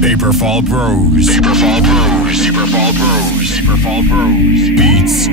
Paperfall Bros. Paperfall Bros. Paperfall Bros. Paperfall Bros. Beats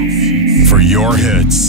for your hits.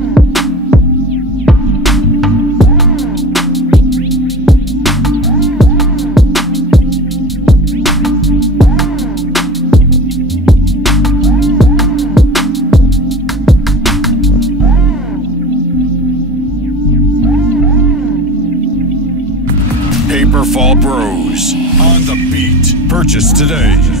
Paperfall Bros. On the beat. Purchase today.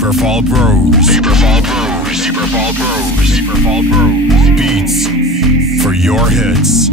Paperfall Bros. Paperfall Bros. Paperfall Bros. Paperfall Bros. Beats for your hits.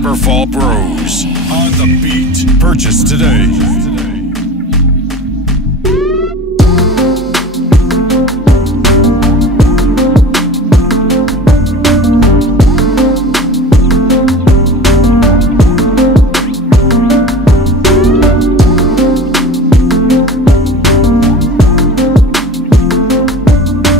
Paperfall Bros. On the beat. Purchase today.